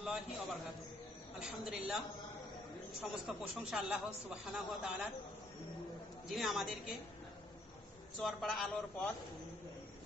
রহমতুল্লাহি অবরকাত আলহামদুলিল্লাহ সমস্ত প্রশংসা আল্লাহ সুবাহানা তালার যিনি আমাদেরকে চরপাড়া আলোর পথ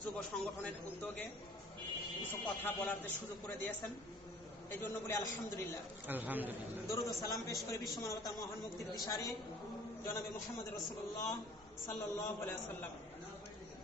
যুব সংগঠনের উদ্যোগে কিছু কথা বলার সুযোগ করে দিয়েছেন এই জন্য বলি আলহামদুলিল্লাহ। আলহামদুলিল্লাহ। দরুদ সালাম পেশ করে বিশ্ব মানবতা মহান মুক্তির দিশারি জনাবে মোহাম্মদ রসুল্লাহ সাল্লাহ সাল্লাম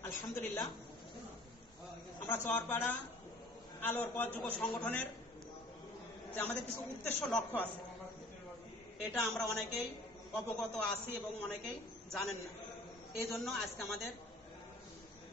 আলহামদুলিল্লাহ আমরা চরপাড়া আলোর পথ যুব সংগঠনের যে আমাদের কিছু উদ্দেশ্য, লক্ষ্য আছে। এটা আমরা অনেকেই অবগত আছি এবং অনেকেই জানেন না। এই জন্য আজকে আমাদের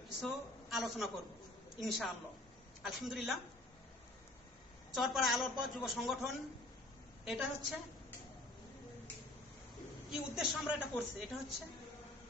কিছু আলোচনা করব, ইনশাআল্লাহ। আলহামদুলিল্লাহ, চরপাড়া আলোর পর যুব সংগঠন, এটা হচ্ছে, কি উদ্দেশ্য আমরা এটা করছি? এটা হচ্ছে,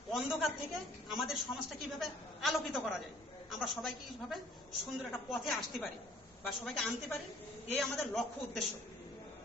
অন্ধকার থেকে আমাদের সমাজটা কীভাবে আলোকিত করা যায়? আমরা সবাইকে কীভাবে সুন্দর একটা পথে আসতে পারি? বা সবাইকে আনতে পারি এই আমাদের লক্ষ্য উদ্দেশ্য।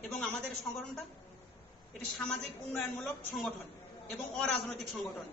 এবং আমাদের সংগঠনটা, এটি সামাজিক উন্নয়নমূলক সংগঠন এবং অরাজনৈতিক সংগঠন।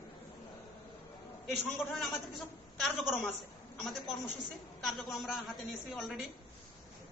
এই সংগঠনের আমাদের কিছু কার্যক্রম আছে, আমাদের কর্মসূচি, কার্যক্রম আমরা হাতে নিয়েছি অলরেডি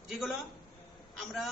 যেগুলো আমরা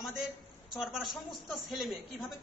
আমাদের চরপাড়ার সমস্ত ছেলে মেয়ে কীভাবে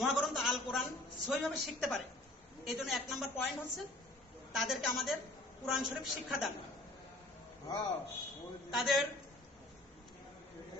মহাগ্রন্থ আল কোরআন সহিভাবে শিখতে পারে এই জন্য এক নম্বর পয়েন্ট হচ্ছে তাদেরকে আমাদের কোরআন শরীফ শিক্ষাদান তাদের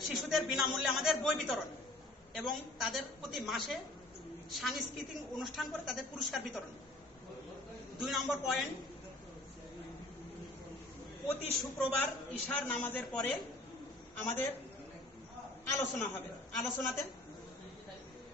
শিশুদের বিনামূল্যে আমাদের বই বিতরণ এবং তাদের প্রতি মাসে সাংস্কৃতিক অনুষ্ঠান করে তাদের পুরস্কার বিতরণ। দুই নম্বর পয়েন্ট, প্রতি শুক্রবার ঈশার নামাজের পরে আমাদের আলোচনা হবে। আলোচনাতে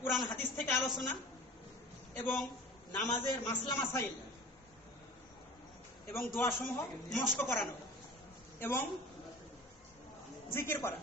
কোরআন, হাদিস থেকে আলোচনা এবং নামাজের মাসলা, মাসাইল এবং দোয়াসমূহ মস্ক করানো। এবং জিকির করা।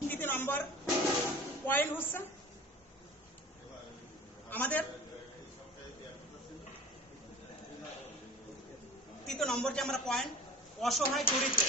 তৃতীয় নম্বর পয়েন্ট হচ্ছে আমাদের তৃতীয় নম্বর যে আমরা পয়েন্ট, অসহায় দরিদ্র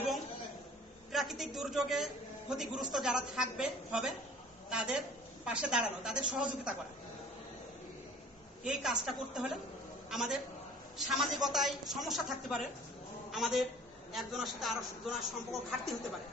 এবং প্রাকৃতিক দুর্যোগে ক্ষতিগ্রস্ত যারা থাকবে, হবে, তাদের পাশে দাঁড়ানো, তাদের সহযোগিতা করা। এই কাজটা করতে হলে আমাদের সামাজিকতায় সমস্যা থাকতে পারে, আমাদের একজনের সাথে আরও জনের সম্পর্ক ঘাটতি হতে পারে।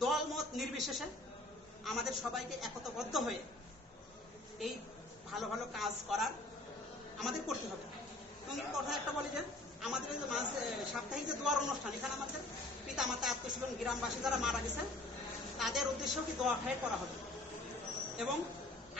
দল মত নির্বিশেষে আমাদের সবাইকে একতবদ্ধ হয়ে এই ভালো ভালো কাজ করার আমাদের করতে হবে। এবং কথা একটা বলি যে, আমাদের যে মাঝে সাপ্তাহিক যে দোয়ার অনুষ্ঠান, এখানে আমাদের পিতা মাতা আত্মীয় গ্রামবাসী যারা মারা গেছেন তাদের উদ্দেশ্যেও কি দোয়া খায় করা হবে? এবং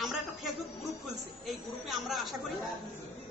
আমরা একটা ফেসবুক গ্রুপ খুলছি। এই গ্রুপে আমরা আশা করি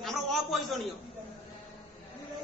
আমরা অপ্রয়োজনীয়,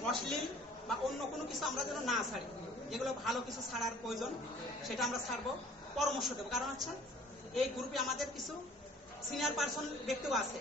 অশ্লীল বা অন্য কোনো কিছু আমরা যেন না ছাড়ি, যেগুলো ভালো কিছু ছাড়ার প্রয়োজন, সেটা আমরা ছাড়বো, পরামর্শ দেবো। কারণ হচ্ছে, এই গ্রুপে আমাদের কিছু সিনিয়র পার্সন ব্যক্তিও আছে।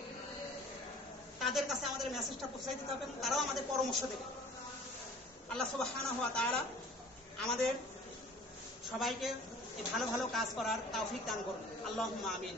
তাদের কাছে আমাদের মেসেজটা পৌঁছাই দিতে হবে তারাও আমাদের পরামর্শ দেবে। আল্লাহ সুবাহানা হওয়া তারা আমাদের সবাইকে ভালো ভালো কাজ করার তৌফিক দান করুন। আল্লাহ আমিন।